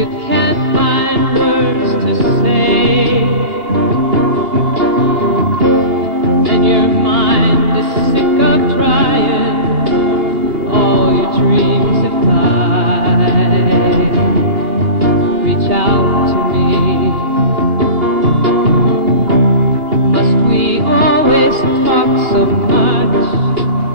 you can't find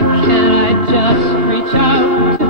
can I just reach out?